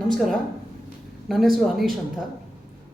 ನಮಸ್ಕಾರ. ನನ್ನ ಹೆಸರು ಅನೀಶ್ ಅಂತ.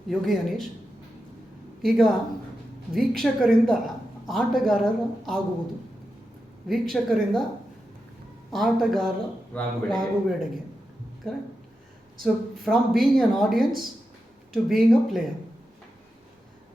ಯೋಗಿ ಅನೀಶ್. ಈಗ ವೀಕ್ಷಕರಿಂದ ಆಟಗಾರರು ಆಗುವುದು. ವೀಕ್ಷಕರಿಂದ ಆಟಗಾರ. ರಾಗುವೆಡೆಗೆ correct so from being an audience to being a player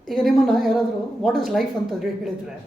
ಈಗ ನಿಮ್ಮನ್ನು ಯಾರಾದರೂ ವಾಟ್ ಇಸ್ ಲೈಫ್ ಅಂತ ಹೇಳಿದರೆ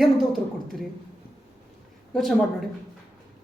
ಏನಂತ ಉತ್ತರ ಕೊಡ್ತೀರಿ? ಯೋಚನೆ ಮಾಡಿ ನೋಡಿ.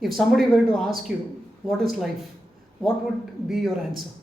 If somebody well to ask you what is life what would be your answer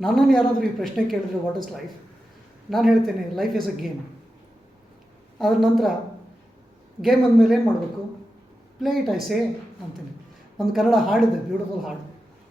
ನನ್ನನ್ನು ಯಾರಾದರೂ ಈ ಪ್ರಶ್ನೆ ಕೇಳಿದ್ರೆ ವಾಟ್ ಇಸ್ ಲೈಫ್ ನಾನು ಹೇಳ್ತೇನೆ ಲೈಫ್ ಇಸ್ ಅ ಗೇಮ್ ಅದರ ನಂತರ ಗೇಮ್ ಅಂದಮೇಲೆ ಏನು ಮಾಡಬೇಕು? ಪ್ಲೇ ಇಟ್ ಐ ಸೇ ಅಂತೀನಿ. ಒಂದು ಕನ್ನಡ ಹಾಡಿದೆ ಬ್ಯೂಟಿಫುಲ್ ಹಾಡು.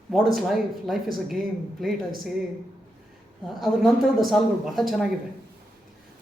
What is life life is a game play it I say ಅದರ ನಂತರದ ಸಾಲುಗಳು ಬಹಳ ಚೆನ್ನಾಗಿದೆ.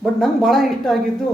ಬಟ್ ನಂಗೆ ಭಾಳ ಇಷ್ಟ ಆಗಿದ್ದು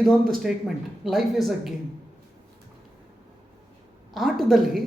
ಇದೊಂದು statement life is a game ಆಟದಲ್ಲಿ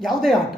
ಯಾವುದೇ ಆಟ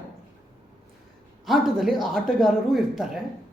ಆಟದಲ್ಲಿ ಆಟಗಾರರು ಇರ್ತಾರೆ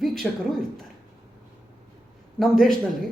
ವೀಕ್ಷಕರು ಇರ್ತಾರೆ. ನಮ್ಮ ದೇಶದಲ್ಲಿ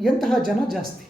ಎಂತಹ ಜನ ಜಾಸ್ತಿ?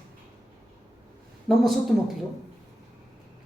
ನಮ್ಮ ಸುತ್ತಮುತ್ತಲು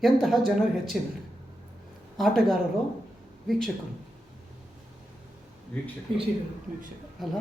ಎಂತಹ ಜನರು ಹೆಚ್ಚಿದ್ದಾರೆ? ಆಟಗಾರರು ವೀಕ್ಷಕರು? ವೀಕ್ಷಕ ಅಲ್ಲ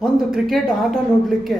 ಒಂದು ಕ್ರಿಕೆಟ್ ಆಟ ನೋಡಲಿಕ್ಕೆ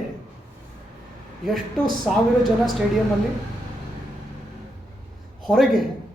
ಎಷ್ಟು ಸಾವಿರ ಜನ ಸ್ಟೇಡಿಯಮಲ್ಲಿ ಹೊರಗೆ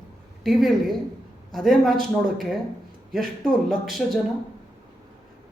ಟಿ ವಿಯಲ್ಲಿ ಅದೇ ಮ್ಯಾಚ್ ನೋಡೋಕ್ಕೆ ಎಷ್ಟು ಲಕ್ಷ ಜನ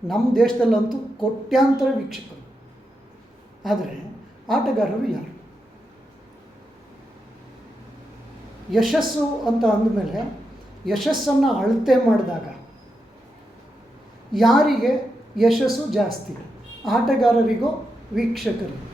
ನಮ್ಮ ದೇಶದಲ್ಲಂತೂ ಕೋಟ್ಯಾಂತರ ವೀಕ್ಷಕರು. ಆದರೆ ಆಟಗಾರರು ಯಾರು? ಯಶಸ್ಸು ಅಂತ ಅಂದಮೇಲೆ ಯಶಸ್ಸನ್ನು ಅಳತೆ ಮಾಡಿದಾಗ ಯಾರಿಗೆ ಯಶಸ್ಸು ಜಾಸ್ತಿ? ಆಟಗಾರರಿಗೋ ವೀಕ್ಷಕರಿಗೋ?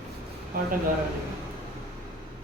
ಆಟಗಾರರಿಗೆ.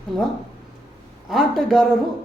ಅಲ್ವಾ? ಆಟಗಾರರು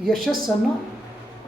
ಯಶಸ್ಸನ್ನು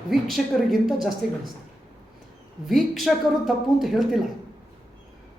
ವೀಕ್ಷಕರಿಗಿಂತ ಜಾಸ್ತಿ ಗಳಿಸ್ತಾರೆ. ವೀಕ್ಷಕರು ತಪ್ಪು ಅಂತ ಹೇಳ್ತಿಲ್ಲ.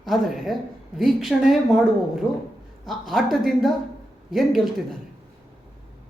ಆದರೆ ವೀಕ್ಷಣೆ ಮಾಡುವವರು ಆ ಆಟದಿಂದ ಏನು ಗೆಲ್ತಿದ್ದಾರೆ?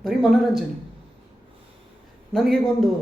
ಬರೀ ಮನೋರಂಜನೆ. ನನಗೀಗೊಂದು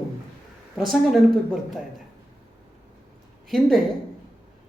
ಪ್ರಸಂಗ ನೆನಪಿಗೆ ಬರ್ತಾ ಇದೆ. ಹಿಂದೆ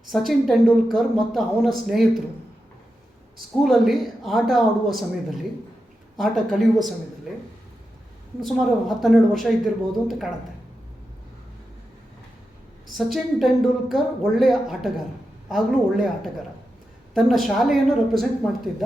ಸಚಿನ್ ತೆಂಡೂಲ್ಕರ್ ಮತ್ತು ಅವನ ಸ್ನೇಹಿತರು ಸ್ಕೂಲಲ್ಲಿ ಆಟ ಆಡುವ ಸಮಯದಲ್ಲಿ, ಆಟ ಕಲಿಯುವ ಸಮಯದಲ್ಲಿ ಸುಮಾರು ಹತ್ತೆರಡು ವರ್ಷ ಇದ್ದಿರ್ಬೋದು ಅಂತ ಕಾಣುತ್ತೆ. ಸಚಿನ್ ತೆಂಡೂಲ್ಕರ್ ಒಳ್ಳೆಯ ಆಟಗಾರ ಆಗಲೂ ಒಳ್ಳೆಯ ಆಟಗಾರ. ತನ್ನ ಶಾಲೆಯನ್ನು ರೆಪ್ರೆಸೆಂಟ್ ಮಾಡ್ತಿದ್ದ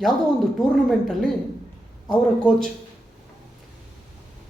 ಯಾವುದೋ ಒಂದು ಟೂರ್ನಮೆಂಟಲ್ಲಿ ಅವರ ಕೋಚ್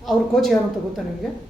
ಅವ್ರ ಕೋಚ್ ಯಾರು ಅಂತ ಗೊತ್ತಾ ನಿಮಗೆ?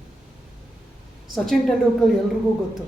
ಸಚಿನ್ ತೆಂಡೂಲ್ಕರ್ ಎಲ್ರಿಗೂ ಗೊತ್ತು.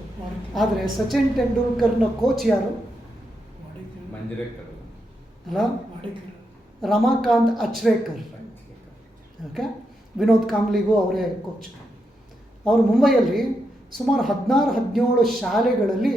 ಆದರೆ ಸಚಿನ್ ತೆಂಡೂಲ್ಕರ್ನ ಕೋಚ್ ಯಾರು? ಅಲ್ಲ? ರಮಾಕಾಂತ್ ಅಚ್ರೇಕರ್. ಓಕೆ? ವಿನೋದ್ ಕಾಂಬ್ಲಿಗೂ ಅವರೇ ಕೋಚ್ ಅವರು ಮುಂಬೈಯಲ್ಲಿ ಸುಮಾರು ಹದಿನಾರು, ಹದಿನೇಳು ಶಾಲೆಗಳಲ್ಲಿ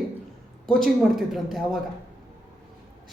ಕೋಚಿಂಗ್ ಮಾಡ್ತಿದ್ರಂತೆ ಆವಾಗ.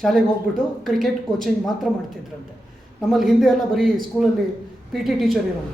ಶಾಲೆಗೆ ಹೋಗ್ಬಿಟ್ಟು ಕ್ರಿಕೆಟ್ ಕೋಚಿಂಗ್ ಮಾತ್ರ ಮಾಡ್ತಿದ್ರಂತೆ. ನಮ್ಮಲ್ಲಿ ಹಿಂದೆ ಎಲ್ಲ ಬರೀ ಸ್ಕೂಲಲ್ಲಿ ಪಿ ಟಿ ಟೀಚರ್ ಇರೋದು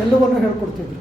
ಎಲ್ಲವನ್ನು ಹೇಳ್ಕೊಡ್ತಿದ್ರು.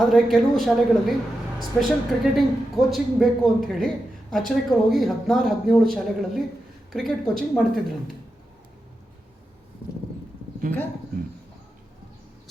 ಆದರೆ ಕೆಲವು ಶಾಲೆಗಳಲ್ಲಿ ಸ್ಪೆಷಲ್ ಕ್ರಿಕೆಟಿಂಗ್ ಕೋಚಿಂಗ್ ಬೇಕು ಅಂತ ಹೇಳಿ ಅಚ್ಚರಿಕರು ಹೋಗಿ ಹದಿನಾರು, ಹದಿನೇಳು ಶಾಲೆಗಳಲ್ಲಿ ಕ್ರಿಕೆಟ್ ಕೋಚಿಂಗ್ ಮಾಡ್ತಿದ್ರಂತೆ.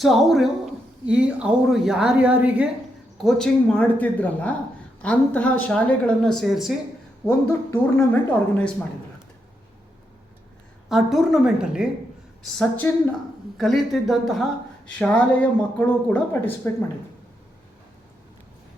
ಸೊ ಅವರು ಈ ಅವರು ಯಾರ್ಯಾರಿಗೆ ಕೋಚಿಂಗ್ ಮಾಡ್ತಿದ್ರಲ್ಲ, ಅಂತಹ ಶಾಲೆಗಳನ್ನು ಸೇರಿಸಿ ಒಂದು ಟೂರ್ನಮೆಂಟ್ ಆರ್ಗನೈಸ್ ಮಾಡಿದ್ರಂತೆ. ಆ ಟೂರ್ನಮೆಂಟಲ್ಲಿ ಸಚಿನ್ ಕಲಿತಿದ್ದಂತಹ ಶಾಲೆಯ ಮಕ್ಕಳು ಕೂಡ ಪಾರ್ಟಿಸಿಪೇಟ್ ಮಾಡಿದರು.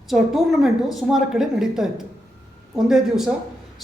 ಸೊ ಟೂರ್ನಮೆಂಟು ಸುಮಾರು ಕಡೆ ನಡೀತಾ ಇತ್ತು. ಒಂದೇ ದಿವಸ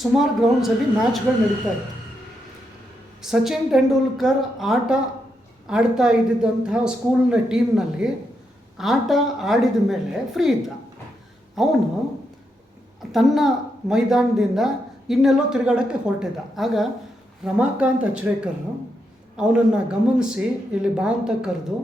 ಸುಮಾರು ಗ್ರೌಂಡ್ಸಲ್ಲಿ ಮ್ಯಾಚ್ಗಳು ನಡೀತಾ ಇತ್ತು. ಸಚಿನ್ ತೆಂಡೂಲ್ಕರ್ ಆಟ ಆಡ್ತಾ ಇದ್ದಿದ್ದಂತಹ ಸ್ಕೂಲ್ನ ಟೀಮ್ನಲ್ಲಿ ಆಟ ಆಡಿದ ಮೇಲೆ ಫ್ರೀ ಇದ್ದ. ಅವನು ತನ್ನ ಮೈದಾನದಿಂದ ಇನ್ನೆಲ್ಲೋ ತಿರುಗಾಡೋಕ್ಕೆ ಹೊರಟಿದ್ದ. ಆಗ ರಮಾಕಾಂತ್ ಅಚ್ರೇಕರ್ ಅವನನ್ನು ಗಮನಿಸಿ ಇಲ್ಲಿ ಬಾ ಅಂತ ಕರೆದು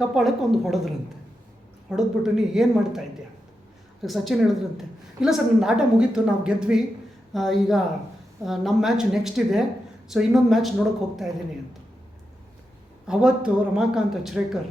ಕಪ್ಪಾಳಕ್ಕೆ ಒಂದು ಹೊಡೆದ್ರಂತೆ. ಹೊಡೆದ್ಬಿಟ್ಟು ನೀ ಏನು ಮಾಡ್ತಾ ಇದ್ದೀಯ ಅದಕ್ಕೆ ಸಚಿನ್ ಹೇಳಿದ್ರಂತೆ, ಇಲ್ಲ ಸರ್ ನನ್ನ ಆಟ ಮುಗೀತು, ನಾವು ಗೆದ್ವಿ. ಈಗ ನಮ್ಮ ಮ್ಯಾಚ್ ನೆಕ್ಸ್ಟ್ ಇದೆ. ಸೊ ಇನ್ನೊಂದು ಮ್ಯಾಚ್ ನೋಡೋಕ್ಕೆ ಹೋಗ್ತಾ ಇದ್ದೀನಿ ಅಂತ. ಅವತ್ತು ರಮಾಕಾಂತ್ ಅಚ್ರೇಕರ್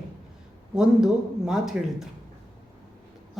ಒಂದು ಮಾತು ಹೇಳಿದರು.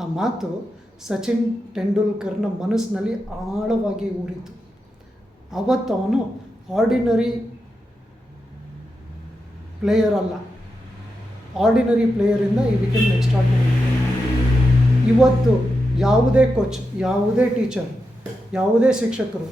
ಆ ಮಾತು ಸಚಿನ್ ತೆಂಡೂಲ್ಕರ್ನ ಮನಸ್ಸಿನಲ್ಲಿ ಆಳವಾಗಿ ಊರಿತು. ಅವತ್ತು ಅವನು ಆರ್ಡಿನರಿ ಪ್ಲೇಯರ್ ಅಲ್ಲ. ಆರ್ಡಿನರಿ ಪ್ಲೇಯರಿಂದ ಈ ವಿಕೆಟ್ ಎಕ್ಸ್ಟ್ರಾರ್ಡಿನರಿ ಇವತ್ತು ಯಾವುದೇ ಕೋಚ್ ಯಾವುದೇ ಟೀಚರ್ ಯಾವುದೇ ಶಿಕ್ಷಕರು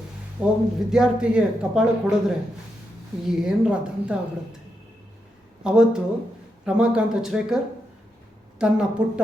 ಒಂದು ವಿದ್ಯಾರ್ಥಿಗೆ ಕಪಾಳಕ್ಕೆ ಕೊಡಿದ್ರೆ ಏನರ ದಂತ ಆಗ್ಬಿಡುತ್ತೆ. ಅವತ್ತು ರಮಾಕಾಂತ್ ಅಚ್ರೇಕರ್ ತನ್ನ ಪುಟ್ಟ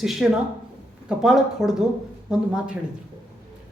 ಶಿಷ್ಯನ ಕಪಾಳಕ್ಕೆ ಹೊಡೆದು ಒಂದು ಮಾತು ಹೇಳಿದರು.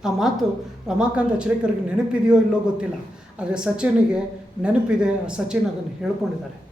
ಆ ಮಾತು ರಮಾಕಾಂತ್ ಅಚ್ರೇಕರ್ಗೆ ನೆನಪಿದೆಯೋ ಇಲ್ಲೋ ಗೊತ್ತಿಲ್ಲ. ಆದರೆ ಸಚಿನಿಗೆ ನೆನಪಿದೆ ಸಚಿನ್ ಅದನ್ನು ಹೇಳ್ಕೊಂಡಿದ್ದಾರೆ.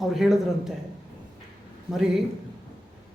ಅವ್ರು ಹೇಳಿದ್ರಂತೆ, ಮರಿ,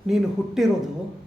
ನೀನು ಹುಟ್ಟಿರೋದು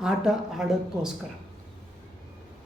ಆಟ ಆಡೋಕ್ಕೋಸ್ಕರ.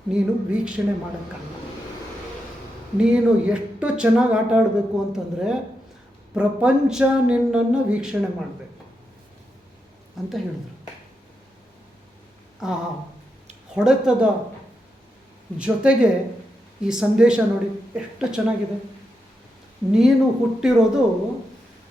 ನೀನು ವೀಕ್ಷಣೆ ಮಾಡೋಕ್ಕಲ್ಲ. ನೀನು ಎಷ್ಟು ಚೆನ್ನಾಗಿ ಆಟ ಆಡಬೇಕು ಅಂತಂದರೆ ಪ್ರಪಂಚ ನಿನ್ನನ್ನು ವೀಕ್ಷಣೆ ಮಾಡಬೇಕು ಅಂತ ಹೇಳಿದ್ರು. ಆ ಹೊಡೆತದ ಜೊತೆಗೆ ಈ ಸಂದೇಶ ನೋಡಿ ಎಷ್ಟು ಚೆನ್ನಾಗಿದೆ. ನೀನು ಹುಟ್ಟಿರೋದು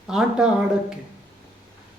ಆಟ ಆಡೋಕ್ಕೆ.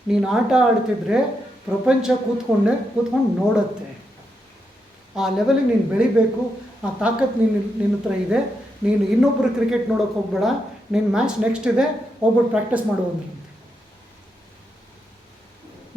ನೀನು ಆಟ ಆಡ್ತಿದ್ರೆ ಪ್ರಪಂಚ ಕೂತ್ಕೊಂಡೆ, ಕೂತ್ಕೊಂಡು ನೋಡುತ್ತೆ. ಆ ಲೆವೆಲಿಗೆ ನೀನು ಬೆಳಿಬೇಕು, ಆ ತಾಕತ್ತು ನಿನ್ನ ನಿನ್ನ ಹತ್ರ ಇದೆ. ನೀನು ಇನ್ನೊಬ್ಬರು ಕ್ರಿಕೆಟ್ ನೋಡೋಕೆ ಹೋಗ್ಬೇಡ. ನಿನ್ನ ಮ್ಯಾಚ್ ನೆಕ್ಸ್ಟ್ ಇದೆ ಹೋಗ್ಬಿಟ್ಟು ಪ್ರಾಕ್ಟೀಸ್ ಮಾಡುವಂದ್ರಂತೆ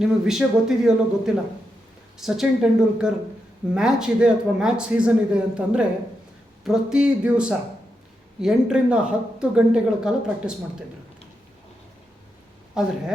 ನಿಮಗೆ ವಿಷಯ ಗೊತ್ತಿದೆಯಲ್ಲೋ ಗೊತ್ತಿಲ್ಲ. ಸಚಿನ್ ತೆಂಡೂಲ್ಕರ್ ಮ್ಯಾಚ್ ಇದೆ ಅಥವಾ ಮ್ಯಾಚ್ ಸೀಸನ್ ಇದೆ ಅಂತಂದರೆ ಪ್ರತಿ ದಿವಸ ಎಂಟರಿಂದ ಹತ್ತು ಗಂಟೆಗಳ ಕಾಲ ಪ್ರಾಕ್ಟೀಸ್ ಮಾಡ್ತಾಯಿದ್ರು ಆದರೆ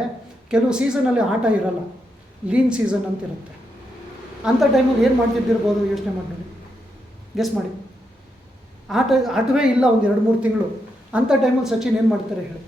ಕೆಲವು ಸೀಸನಲ್ಲಿ ಆಟ ಇರಲ್ಲ. ಲೀನ್ ಸೀಸನ್ ಅಂತ ಇರುತ್ತೆ ಅಂಥ ಟೈಮಲ್ಲಿ ಏನು ಮಾಡ್ತಿದ್ದಿರ್ಬೋದು ಯೋಚನೆ ಮಾಡಿ ಗೆಸ್ ಮಾಡಿ. ಆಟ ಆಟವೇ ಇಲ್ಲ ಒಂದು ಎರಡು ಮೂರು ತಿಂಗಳು. ಅಂಥ ಟೈಮಲ್ಲಿ ಸಚಿನ್ ಏನು ಮಾಡ್ತಾರೆ ಹೇಳಿ?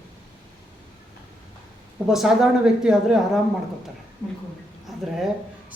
ಒಬ್ಬ ಸಾಧಾರಣ ವ್ಯಕ್ತಿ ಆದರೆ ಆರಾಮ್ ಮಾಡ್ಕೋತಾರೆ. ಆದರೆ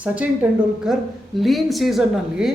ಸಚಿನ್ ತೆಂಡೂಲ್ಕರ್ ಲೀನ್ ಸೀಸನ್ನಲ್ಲಿ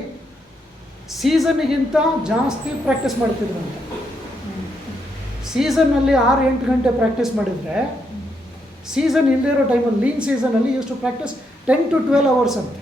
ಸೀಸನ್ಗಿಂತ ಜಾಸ್ತಿ ಪ್ರಾಕ್ಟೀಸ್ ಅಂತ ಸೀಸನ್ನಲ್ಲಿ ಆರು, ಎಂಟು ಗಂಟೆ ಪ್ರಾಕ್ಟೀಸ್ ಮಾಡಿದರೆ ಸೀಸನ್ ಇಲ್ಲದೇ ಇರೋ ಟೈಮಲ್ಲಿ ಲೀನ್ ಸೀಸನಲ್ಲಿ to practise ten to twelve hours ಅಂತೆ.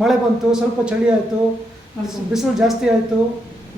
ಮಳೆ ಬಂತು, ಸ್ವಲ್ಪ ಚಳಿ ಆಯಿತು, ಬಿಸಿಲು ಜಾಸ್ತಿ ಆಯಿತು,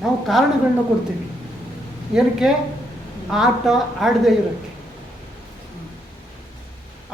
ನಾವು ಕಾರಣಗಳನ್ನ ಕೊಡ್ತೀವಿ. ಏನಕ್ಕೆ? ಆಟ ಆಡದೇ ಇರೋಕ್ಕೆ.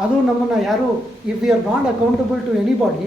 ಅದು ನಮ್ಮನ್ನು ಯಾರು if we are not accountable to anybody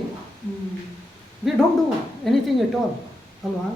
we don't do anything at all ಅಲ್ವಾ?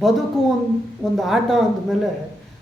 ಬದುಕು ಒಂದು ಒಂದು ಆಟ ಅಂದಮೇಲೆ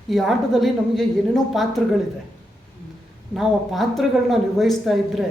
ಈ ಆಟದಲ್ಲಿ ನಮಗೆ ಏನೇನೋ ಪಾತ್ರಗಳಿದೆ. ನಾವು ಆ ಪಾತ್ರಗಳನ್ನ ನಿರ್ವಹಿಸ್ತಾ ಇದ್ದರೆ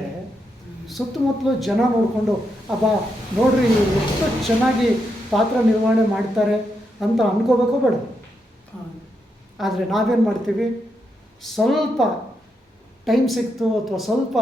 ಸುತ್ತಮುತ್ತಲು ಜನ ನೋಡಿಕೊಂಡು, ಅಬ್ಬ, ನೋಡ್ರಿ ಎಷ್ಟು ಚೆನ್ನಾಗಿ ಪಾತ್ರ ನಿರ್ವಹಣೆ ಮಾಡ್ತಾರೆ ಅಂತ ಅನ್ಕೋಬೇಕು ಬೇಡ. ಆದರೆ ನಾವೇನು ಮಾಡ್ತೀವಿ? ಸ್ವಲ್ಪ ಟೈಮ್ ಸಿಕ್ತು ಅಥವಾ ಸ್ವಲ್ಪ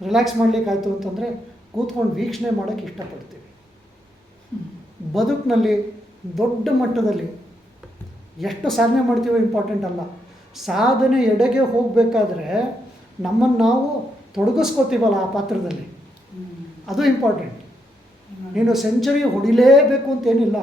ರಿಲ್ಯಾಕ್ಸ್ ಮಾಡಲಿಕ್ಕಾಯ್ತು ಅಂತಂದರೆ ಕೂತ್ಕೊಂಡು ವೀಕ್ಷಣೆ ಮಾಡೋಕ್ಕೆ ಇಷ್ಟಪಡ್ತೀವಿ. ಬದುಕಿನಲ್ಲಿ ದೊಡ್ಡ ಮಟ್ಟದಲ್ಲಿ ಎಷ್ಟು ಸಾಧನೆ ಮಾಡ್ತೀವೋ ಇಂಪಾರ್ಟೆಂಟ್ ಅಲ್ಲ. ಸಾಧನೆ ಎಡೆಗೆ ಹೋಗಬೇಕಾದ್ರೆ ನಮ್ಮನ್ನು ನಾವು ತೊಡಗಿಸ್ಕೋತೀವಲ್ಲ ಆ ಪಾತ್ರದಲ್ಲಿ? ಅದು ಇಂಪಾರ್ಟೆಂಟ್ ನೀನು ಸೆಂಚುರಿ ಹೊಡಿಲೇಬೇಕು ಅಂತೇನಿಲ್ಲ.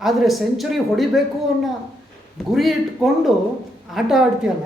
ಆದರೆ ಸೆಂಚುರಿ ಹೊಡಿಬೇಕು ಅನ್ನೋ ಗುರಿ ಇಟ್ಕೊಂಡು ಆಟ ಆಡ್ತೀಯಲ್ಲ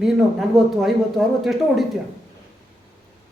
ನೀನು ನಲ್ವತ್ತು ಐವತ್ತು ಅರವತ್ತು ಎಷ್ಟೋ ಹೊಡಿತೀಯ.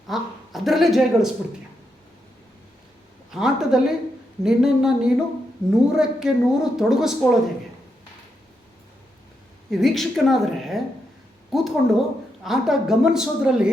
ಆ ಅದರಲ್ಲೇ ಜಯ ಗಳಿಸ್ಬಿಡ್ತೀಯ. ಆಟದಲ್ಲಿ ನಿನ್ನನ್ನು ನೀನು ನೂರಕ್ಕೆ ನೂರು ತೊಡಗಿಸ್ಕೊಳ್ಳೋದು ಹೇಗೆ? ಈ ವೀಕ್ಷಕನಾದರೆ ಕೂತ್ಕೊಂಡು ಆಟ ಗಮನಿಸೋದ್ರಲ್ಲಿ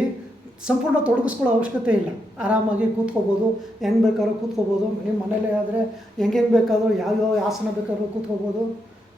ಸಂಪೂರ್ಣ ತೊಡಗಿಸ್ಕೊಳ್ಳೋ ಅವಶ್ಯಕತೆ ಇಲ್ಲ. ಆರಾಮಾಗಿ ಕೂತ್ಕೋಬೋದು, ಹೆಂಗೆ ಬೇಕಾದ್ರೂ ಕೂತ್ಕೋಬೋದು ನಿಮ್ಮ ಮನೇಲೇ ಆದರೆ ಹೆಂಗೆ ಹೆಂಗೆ ಬೇಕಾದ್ರೂ ಯಾವ್ಯಾವ ಆಸನ ಬೇಕಾದ್ರೂ ಕೂತ್ಕೋಬೋದು,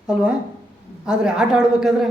ಅಲ್ವಾ? ಆದರೆ ಆಟ ಆಡಬೇಕಾದ್ರೆ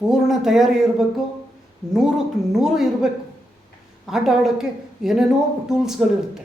ಪೂರ್ಣ ತಯಾರಿ ಇರಬೇಕು ನೂರಕ್ಕೆ ನೂರು ಇರಬೇಕು. ಆಟ ಆಡೋಕ್ಕೆ ಏನೇನೋ ಟೂಲ್ಸ್ಗಳಿರುತ್ತೆ.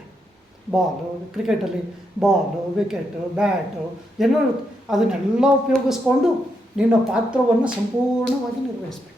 ಬಾಲು, ಕ್ರಿಕೆಟಲ್ಲಿ ಬಾಲು, ವಿಕೆಟು, ಬ್ಯಾಟು ಏನೋ ಇರುತ್ತೆ. ಅದನ್ನೆಲ್ಲ ಉಪಯೋಗಿಸ್ಕೊಂಡು ನಿನ್ನ ಪಾತ್ರವನ್ನು ಸಂಪೂರ್ಣವಾಗಿ ನಿರ್ವಹಿಸಬೇಕು.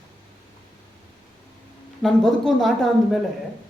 ನನ್ನ ಬದುಕು ಒಂದು ಆಟ ಅಂದಮೇಲೆ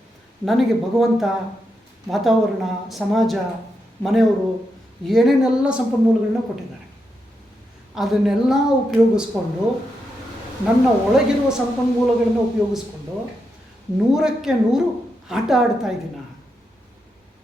ನನಗೆ ಭಗವಂತ, ವಾತಾವರಣ, ಸಮಾಜ, ಮನೆಯವರು ಏನೇನೆಲ್ಲ ಸಂಪನ್ಮೂಲಗಳನ್ನ ಕೊಟ್ಟಿದ್ದಾರೆ. ಅದನ್ನೆಲ್ಲ ಉಪಯೋಗಿಸ್ಕೊಂಡು, ನನ್ನ ಒಳಗಿರುವ ಸಂಪನ್ಮೂಲಗಳನ್ನು ಉಪಯೋಗಿಸ್ಕೊಂಡು ನೂರಕ್ಕೆ ನೂರು ಆಟ ಆಡ್ತಾ ಇದ್ದೀನ?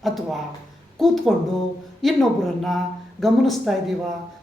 ಅಥವಾ ಕೂತ್ಕೊಂಡು ಇನ್ನೊಬ್ಬರನ್ನು ಗಮನಿಸ್ತಾ ಇದ್ದೀವ?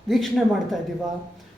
ವೀಕ್ಷಣೆ ಮಾಡ್ತಾ ಇದ್ದೀವ?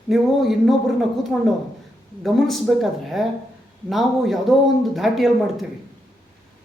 ನೀವು ಇನ್ನೊಬ್ಬರನ್ನ ಕೂತ್ಕೊಂಡು ಗಮನಿಸ್ಬೇಕಾದ್ರೆ ನಾವು ಯಾವುದೋ ಒಂದು ಧಾಟಿಯಲ್ಲಿ ಮಾಡ್ತೀವಿ.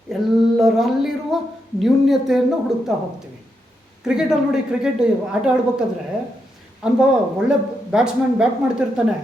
ಎಲ್ಲರಲ್ಲಿರುವ ನ್ಯೂನ್ಯತೆಯನ್ನು ಹುಡುಕ್ತಾ ಹೋಗ್ತೀವಿ. ಕ್ರಿಕೆಟಲ್ಲಿ ನೋಡಿ ಕ್ರಿಕೆಟ್ ಆಟ ಆಡ್ಬೇಕಾದ್ರೆ ಅನುಭವ ಒಳ್ಳೆ ಬ್ಯಾಟ್ಸ್ಮನ್ ಬ್ಯಾಟ್ ಮಾಡ್ತಿರ್ತಾನೆ.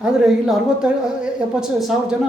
ಆದರೆ ಇಲ್ಲಿ ಅರವತ್ತು ಎಪ್ಪತ್ತು ಸಾವಿರ ಜನ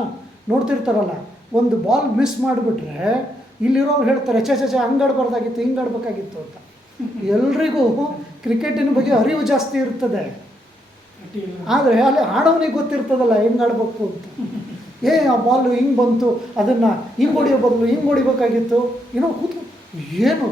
ನೋಡ್ತಿರ್ತಾರಲ್ಲ ಒಂದು ಬಾಲ್ ಮಿಸ್ ಮಾಡಿಬಿಟ್ರೆ ಇಲ್ಲಿರೋರು ಹೇಳ್ತಾರೆ ಚೆ ಚೆ ಹಂಗೆ ಆಡ್ಬಾರ್ದಾಗಿತ್ತು ಹಿಂಗೆ ಆಡಬೇಕಾಗಿತ್ತು ಅಂತ. ಎಲ್ರಿಗೂ ಕ್ರಿಕೆಟಿನ ಬಗ್ಗೆ ಅರಿವು ಜಾಸ್ತಿ ಇರ್ತದೆ. ಆದರೆ ಅಲ್ಲಿ ಆಡೋನಿಗೆ ಗೊತ್ತಿರ್ತದಲ್ಲ ಹೆಂಗೆ ಆಡ್ಬೇಕು ಅಂತ. ಏ, ಆ ಬಾಲ್ ಹಿಂಗೆ ಬಂತು, ಅದನ್ನು ಹಿಂಗೆ ಹೊಡಿಯೋ ಬದಲು ಹಿಂಗೆ ಹೊಡಿಬೇಕಾಗಿತ್ತು? ಏನೋ ಕೂತು, ಏನು?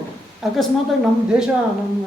ಅಕಸ್ಮಾತಾಗಿ ನಮ್ಮ ದೇಶ ನಮ್ಮ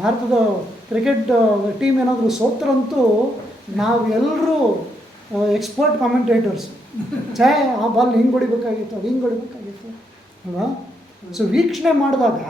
ಭಾರತದ ಕ್ರಿಕೆಟ್ ಟೀಮ್ ಏನಾದರೂ ಸೋತ್ರಂತೂ ನಾವೆಲ್ಲರೂ ಎಕ್ಸ್ಪರ್ಟ್ ಕಾಮೆಂಟೇಟರ್ಸ್. ಛೇ, ಆ ಬಾಲ್ ಹಿಂಗೆ ಹೊಡಿಬೇಕಾಗಿತ್ತು, ಅದು ಹಿಂಗೆ ಹೊಡಿಬೇಕಾಗಿತ್ತು, ಅಲ್ವಾ? ಸೊ ವೀಕ್ಷಣೆ ಮಾಡಿದಾಗ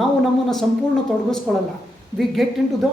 ನಾವು ನಮ್ಮನ್ನು ಸಂಪೂರ್ಣ ತೊಡಗಿಸ್ಕೊಳ್ಳಲ್ಲ. We get into the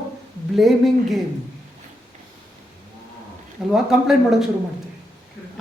blaming game ಅಲ್ವಾ? ಕಂಪ್ಲೇಂಟ್ ಮಾಡೋಕ್ಕೆ ಶುರು ಮಾಡ್ತೀವಿ.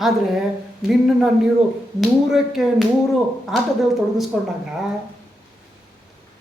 ಆದರೆ ನಿನ್ನನ್ನು ನೀರು ನೂರಕ್ಕೆ ನೂರು ಆಟದಲ್ಲಿ ತೊಡಗಿಸ್ಕೊಂಡಾಗ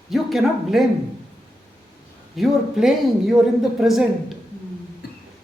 you cannot blame you are playing you are in the present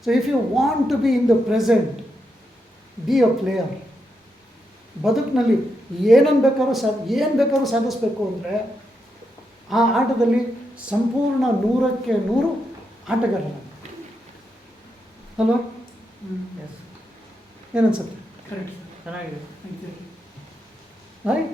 so if you want to be in the present be a player ಬದುಕಿನಲ್ಲಿ ಏನನ್ನು ಬೇಕಾದ್ರೂ ಸಾ, ಏನು ಬೇಕಾದ್ರೂ ಸಾಧಿಸಬೇಕು ಅಂದರೆ, ಆ ಆಟದಲ್ಲಿ ಸಂಪೂರ್ಣ ನೂರಕ್ಕೆ ನೂರು ಆಟಗಾರರ. ಹಲೋ ಏನನ್ಸುತ್ತೆ ಕರೆಕ್ಟ್ ಚೆನ್ನಾಗಿದೆ. Thank you right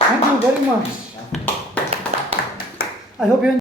thank you very much I hope you